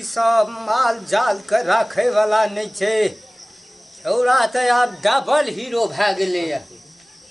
ई सब माल जाल के राखे वाला नहीं छै छौड़ा तऽ आब डबल हीरो भए गेलै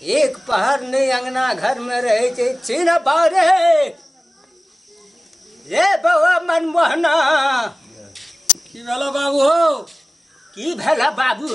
एक पहर नहीं अंगना घर में रहे छै चिन्ह बारे। रे बौआ मनमोहना। की भेलो बाबू हो? की भेला बाबू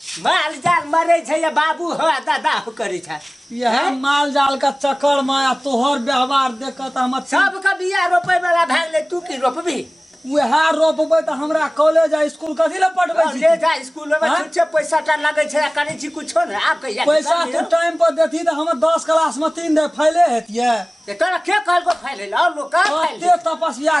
माल जाल मरे छै या बाबू हो दादा हो करे छै यह माल जाल का चक्कर में तोहर व्यवहार देख के हम सबके बिया रोपे वाला भए गेलै तू की रोपबी? उएह रोपबै तऽ हमरा कॉलेज आ स्कूल कथी लए पढ़बै छी? ले जा स्कूल में हाँ? छुच्छे पैसा टा लगे छै आ करै छी कुछो ने आब कहिया पैसा तू टाइम पर देती तऽ हम दस क्लास में तीन दे फैले हेतियै ते तोरा के कहल को फ़ाइल और लोग का फ़ाइल कते तपस्या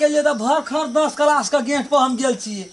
केलिए तऽ भर खर दस क्लास के गेट पर हम गेल छियै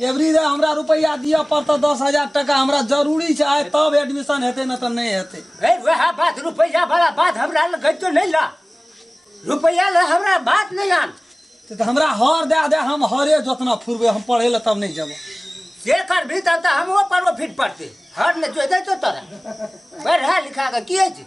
एवरी डे हमरा रुपैआ दिअ पड़तऽ दस हज़ार टका हमरा ज़रूरी छै। आइ तब एडमिशन हेतै न तऽ नहि हेतै। ए वह बात रुपया वाला बात हमरा लगे तो नहीं ला। रुपया ले हमरा बात नहीं आन। तऽ हमरा हर दए दे हम हरे जोतना फुरबै हम पढ़ै लए तब नहि जेबै। जे कर भी तब तो हम वो पर फिट पड़ते हर ने जो दे तो तोरा। पढ़ा लिखा के की छै?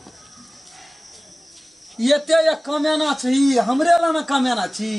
एते एक कमेना छी हमरे लए न कमेना छी।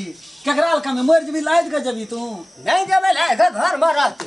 केकरा लए कमे? मरि जेबी लादि के जेबी तू। नहीं देबे ले घर में रहते।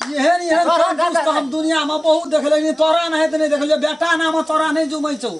एहन तोरा कंजूस तऽ हम दुनिया में बहुत देखले लेकिन तोरा नहीं तऽ नहीं देखलियो बेटा नाम तोरा नहीं जुमै छौ?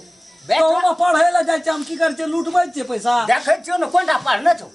तो पढ़ै लए जाइ छै हम की करै छियै लुटबै पैसा। देखे छियो ने कोनटा पढ़ने छौ?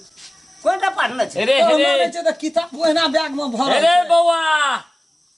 हेरे नहि छै तऽ किताब ओहिना बैग में भरल हेरे छै। बौआ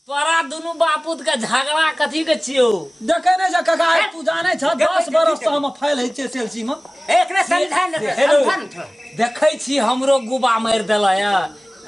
तोरा दुनू बापूत के झगड़ा कथी के छियौ देखे नहि छै कका तू जानै छ देखै दस छी, बरस देखै से हम फैल होइ छै सेल्सी में एकरे समझा ने ने देखै छी हमरो गुबा मारि देला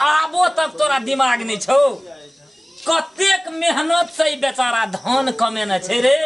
आबो तक तोरा दिमाग नहीं छौ। कतेक मेहनत से बेचारा धन कमेने छै रे।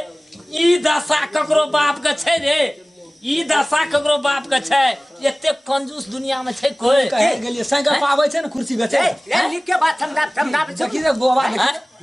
ई दशा ककरो बाप के छै रे। ई दशा ककरो बाप के छै एते कंजूस दुनिया में छै कोई कहे गेलिए साइकिल आबै छै ने कुर्सी बेचे ले लिख के बात समझा समझा देखी देखी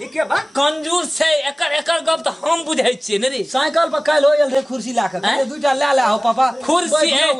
लिख के बात। कंजूस छै एकर एकर गप तऽ हम बुझै छियै ने रे। साइकिल पर काल्हि हो रे कुर्सी ला के? दूटा ला ला हो पापा। कुर्सी, हैं?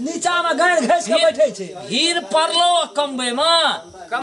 नीचा में गाड़ घैस के बैठे छै। भीड़ पड़लो कमबै में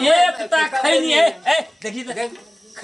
एकटा खैनी है देखी तऽ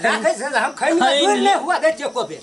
राखे से हम खैनी में हुआ देते को बे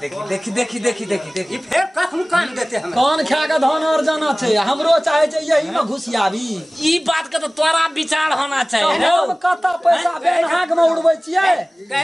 देखी देखी देखी देखी देखी देखी फेर कखन कान देते हम? कान खा के धन अर्जना छै हमरो चाहे छै यही में घुसियाबी ई बात के तो तोरा विचार होना चाहिए। हम कतऽ पैसा बेनहाक में उड़बै छियै?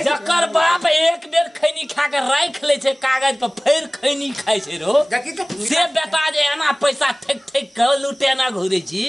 जकर बाप एक बेर खैनी खा के राख ले छै कागज़ पर फेर खैनी खाइ छै रो। देखी तो से बेटा जे एना पैसा ठेक ठेक के लुटेना घुरै छी।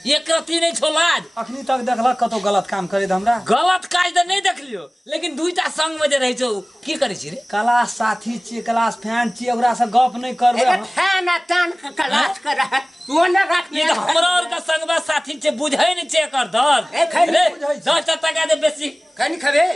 एक रत्ती नहीं छौ लाज? अखनी तक देखलक कतौ गलत काम करे हमरा। गलत काज तऽ नहीं देखलियो लेकिन दुईटा संग में जे रहै छौ की करै छी रे? क्लास साथी छियै क्लास फ़ैन छियै ओकरा से गप नहि करबै एगो फ़ैन आ तान के कलाश कर रहा वो न रख ई तऽ हमरा और के संगवा साथी छै बुझै नहि छै एकर दर्द ए, खैनी बुझै छै। दस टा टका दे बेसी। खैनी खबे?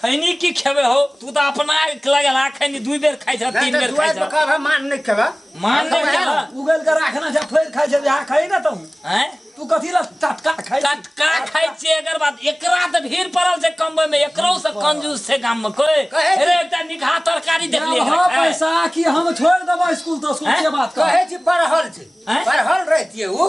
खैनी की खेबे हो? तू तऽ अपना लगल खैनी दुई बेर खाइ छ तीन बेर खाइ छ मान नहीं खबा मान नहीं खबा। उगल के राखना छै फेर खाइ छै बिहा खाइ न तू? हैं तू कथी ला टटका खाइ टटका खाइ छियै एकर बाद एकरा तऽ भीड़ पड़ल छै कमबै में एकरो से कंजूस छै गाम में कोई छै- अरे एकटा निकहा तरकारी देख जब लिया हाँ। पैसा कि हम छोड़ देबै स्कूल तो स्कूल के बात कहे। छी पढ़ल छै? पढ़ल रहतिए उ?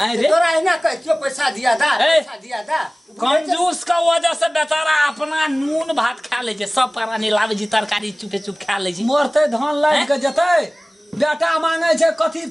हैं तोरा एना कहै छियो पैसा दिया दा पैसा दिया दा। कंजूस का वजह से बेचारा अपना नून भात खा ले छै सब पारा नहीं लावे छै तरकारी चुपे चुप खा ले छै। मरतै धान हैं? के जेतै बेटा मांगे छै कथी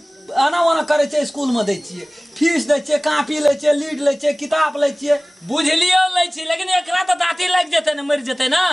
आना वाना करे छै स्कूल में दै छियै। फ़ीस दै छियै कापी लै छियै लीड लै छियै किताब लै छियै। बुझलियो लै छी लेकिन एकरा तऽ दाँती लागि जेतै ने मरि जेतै ने।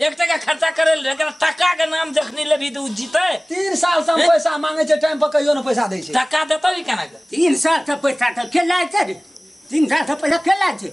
एक टका खर्चा करे ले एकरा टका के नाम जखनी लेबही तऽ उ तीन साल से पैसा मांगे छै टाइम पर कहियो ने पैसा दै छै। टका देतौ केना के तीन साल से पैसा तो खेला छै तीन साल से पैसा खेला छै।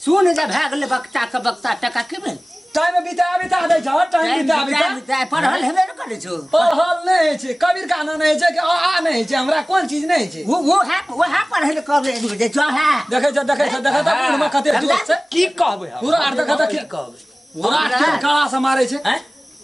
सुन जब भए गेलै बक्ता के बक्ता टका के भेल। टाइम बिता बिता दै छ टाइम बिता बिता पढ़ल हेबे न करै छौ पढ़ल नहि होइ छै कबीर काना नहि होइ छै कि आ आ नहि होइ छै हमरा कोन चीज़ नहि होइ छै वो वो है वो है पढ़े ले कब जे जो है देखै छ देखै छ देखै त बूढ़ में कते जोश छै की कहबै? पूरा आर देखै त की कहबै पूरा के कड़ा से मारै छै हैं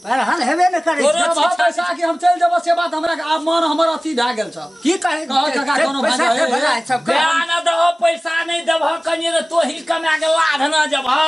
पढ़ल हेबे न करै छौ पैसा कि हम चलि जेबो से बात हमरा आब मन हमर अथी भए गेल छ की कहे कहो टका कोनो ए, भगा बयान दहो पैसा नहीं देबह कनी रे तोही कमा के लाध न जबह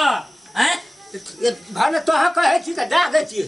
हैं भने तोह कहै छी त छी।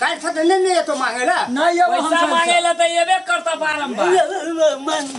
काल्हि छ त नहि नहि एतो मागे ल नहि एबो हम पैसा मांगे चलि ले तऽ एबे करता बारम्बार।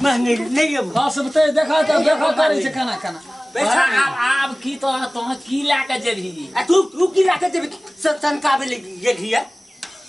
मांगे नहीं एबो हंसबते देखा त देखा करै छै केना केना। पैसा आब आब की तो तो की ला के जेबही? आ तू तू की राखे जेबी सनकाबे ले गेली है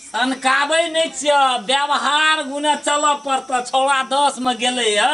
सनकाबै नहि छिय। व्यवहार गुने चलऽ पड़त। छौड़ा दस में गेलै ह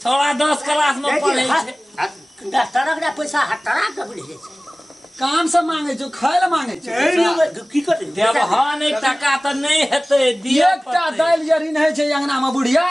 छौड़ा दस क्लास में पढ़ै छै। दस तरह के पैसा तरह के छै। काम से मांगे छौ खाय ले मांगे छौ टका हेतै एकटा। जरी नहि छै अंगना में बुढ़िया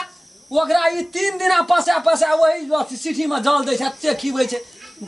ओकरा ई तीन दिना पसा पसा वही सिठी में जल दै छै खिबै छै।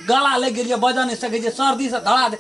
गला लागि गेलियै बजा नहि सकै छै सर्दी से धड़ा दे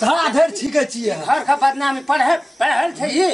धड़ा धरि छिकै छियै। घर का बदनामी पढ़ल पढ़ल छै ई।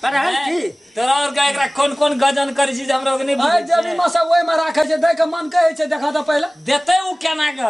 छी हैं? तोरा और का एकरा कोन कोन गजन करै छी जे हमरा ओके बुझै छै? में से ओहि में राखे छै देख के मन कहै छै देखा तऽ पहिले। देतै उ केना ग?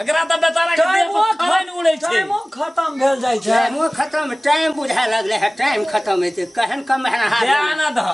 एकरा तऽ बेचारा के देह पर खैन उड़ै छै। टाइमो खत्म भेल जाइ छै। टाइमो खत्म टाइम बुझाए लगले है टाइम खत्म हेतै कहन कम मेहनत ध्यान ध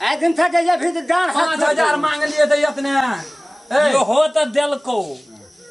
आइ दिन था जे भी तो डांड पाँच हज़ार मांगलियै इतने ए, इहो तऽ देलकौ।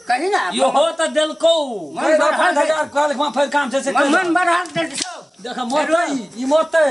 कही ना इहो तऽ देलकौ। मन बढ़ा दे। हज़ार कहलक वहाँ फेर काम छै से मन दो। बढ़ा दे छौ। देख मोरतै ई मोरतै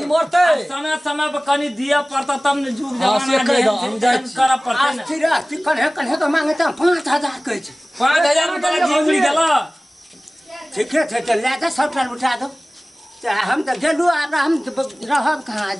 ई मोरतै समय समय पर कनि दिअ पड़ता तब ने जुग जमाना से हम पड़तै ने। कन्हे कन्हे कहै छै। में गेल ठीके सबटा उठा दो। हम गेलू आब हम रहब कहाँ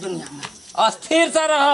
रह।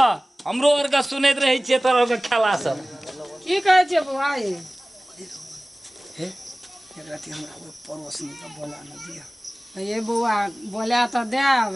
हमरो आर के सुनैत रहै छियै तोरा के खेला सब। की कहै छै बौआ ये रति हमरा ओहि पड़ोसनी बोला न दिया ये बौआ बोला तऽ देब।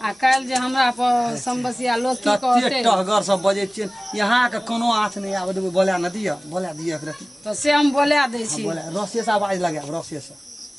आ काल्हि जे हमरा पर समबसिया लोग की कहते? टहगर सब बजै छियै। यहाँ के कोनो हाथ नहीं आवे देबै बोला न दिया बोला दिया एक रति तऽ से हम बोला दै छी। बोला। रसे से आवाज़ लगाब रसे से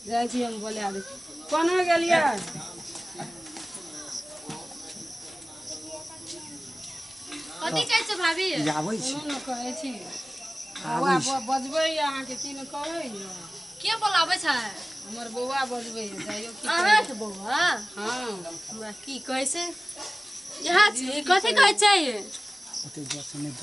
जाइ छी हम बोला दै छी। कोना गेलियै? कथी कहै छै भाभी? आबै छी। कोन कहै छी। बजबै अहाँके की न कहै के बोलाबै छै? हमर बौआ बजबै जाइयो की कहै अहाँके बौआ? हाँ। हमरा की कहै छै? यहाँ छी कथी कहै छै? ओते नहीं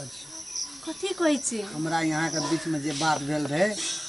कथी कहै छै? हमरा यहाँ के बीच में जे बात भेल रहे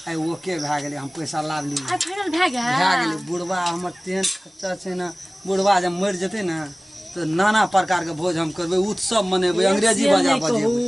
आई ओके भए गेलै हम पैसा लाभ ली आ फाइनल भए भए गेल गेलै बुढ़वा हमर तेहन खर्चा छै ने बुढ़वा जब मरि जेतै ने तऽ नाना प्रकार के भोज हम करबै उत्सव मनेबै अंग्रेज़ी बाजा बजेबै।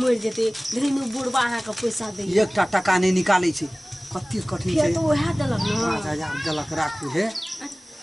मरि जेतै उ बुढ़बा अहाँके पैसा दै एकटा टका नहि निकालै छै। कति कठिन छै तऽ उएह देलक पाँच ने हज़ार देलक राखू हे।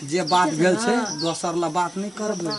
जे बात भेल छै दोसर ला बात नहीं करबै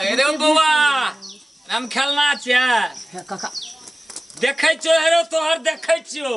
अरे बौआ हम खेलना छियै। हे काका। देखै छियो हेरो तोहर देखै छियो।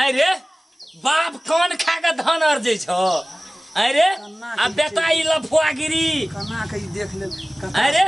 आइ रे बाप कौन खा के धन अर्जै छौ? आइ रे आ बेटा ई लफुआगिरी। कना के ई देख ले काका। आइ रे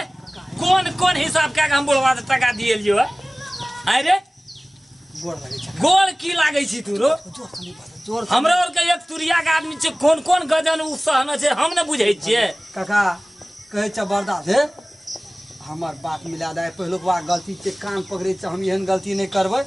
कोन कोन हिसाब कए के हम बुढ़वा टका दिएलियो आइ रे गोड़ की लागे छी तू रो? से से हमरा और के एक तुरिया के आदमी छै कोन कोन गजन उ सहना छै हम ने बुझै छियै। काका कहै छै बर्दाश्त हे? हमर बात मिला दे पहिलुक बार गलती छै कान पकड़े छै हम एहन गलती नहीं करबै।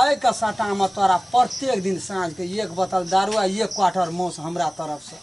आइ के सटामे तोरा प्रत्येक दिन साँझ के एक बोतल दारू आ एक क्वार्टर मांस हमरा तरफ़ से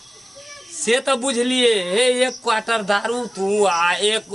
से तऽ बुझलिए हे एक क्वार्टर दारू तू आ एक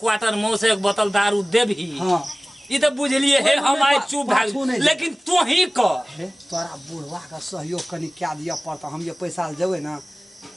क्वार्टर मौस एक बोतल दारू देबही। हाँ। ई तऽ बुझलिए हे हम आइ चुप जा। लेकिन तू ही कह। तोरा बुढ़वा के सहयोग कनि कए दिअ पड़तौ? हम ये पैसा ले जेबै ने।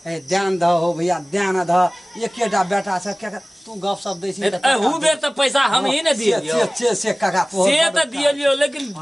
हे ध्यान दह हो भैया ध्यान दह। एकेटा बेटा से क्या तू गप सप दै छी काका बेर तऽ पैसा हम ही ने से- दियलियो से- से से काका से बड़ तऽ दियलियो लेकिन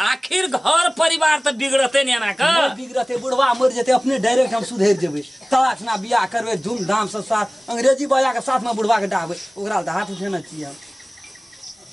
आखिर घर परिवार तऽ बिगड़ते ने नहीं का बिगड़ते बुढ़वा मर जेते अपने डायरेक्ट हम सुधर जेबे। तलाक ना बियाह करबै धूमधाम से साथ अंग्रेज़ी बाजा के साथ में बुढ़वा के डाहबै ओकरा हाथ उठेना चाहिए हम।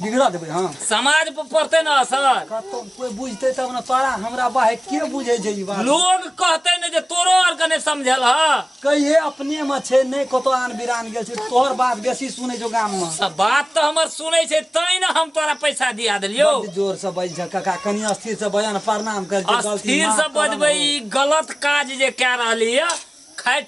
बिगड़ देबै हाँ। समाज पर पड़ते न असर। कतौ कोई बुझते तब ना तोरा हमरा बाहे के बुझे छै ई बात? लोग कहते ने जे तोरो आर के नहीं समझल ह। कहिए अपने में छै नहीं कतौ आन बिरान गेल छै तोहर बात बेसी सुनै छौ गाम में। सब बात तो हमर सुनै छै तै न हम तोरा पैसा दिया देलियो। ज़ोर से बज काका कनी अस्थिर से बजन प्रणाम कर के गलती अस्थिर से करम बजबै ई गलत काज जे कए रहली है खैर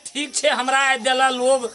ठीक छै हमरा देला लोग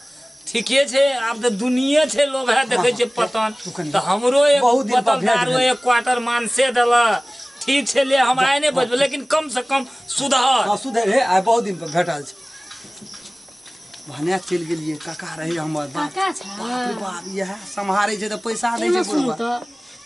ठीके छै दुनिये छै लोग है देखे छे पतन। तो हमरो एक बहुत दिन पर बोतल भेंट दारू भेल। एक क्वार्टर मानसे दला ठीक छे ले हम आए नहीं बजबै लेकिन कम से कम सुधर। हाँ सुधर है आइ बहुत दिन पर भेटल छे। भने चल गेलिए काका रहे हमर बाप। काका छै। बाप रे बाप यह सम्हारै छे तो पैसा दे छे तऽ।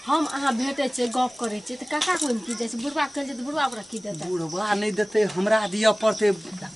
हम अहाँ भेटै छियै गप करै छियै तऽ काका कोन की जाइ छै? बुढ़बा कहै छै तऽ बुढ़बा ओकरा की देतै? बुढ़वा नहि देतै हमरा दिअ पड़तै।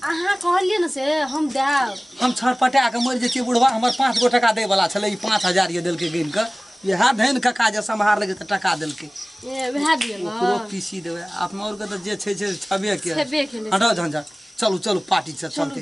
अहाँ कहलियै ने से हम देब। हम छड़पटा के मरि जैतियै बुढ़वा हमर पाँच गो टका दै वाला छलै ई पाँच हज़ार ये देलकै गिन कऽ। इएह धनि काका जे सम्हार लगे तऽ टका देलकै। ए दियौ ओकरो ने। पीसी देबै। अपना आरके तऽ जे छै छबे के छेबे केलै। हटाउ झंझट। चलू चलू पार्टी से चलते।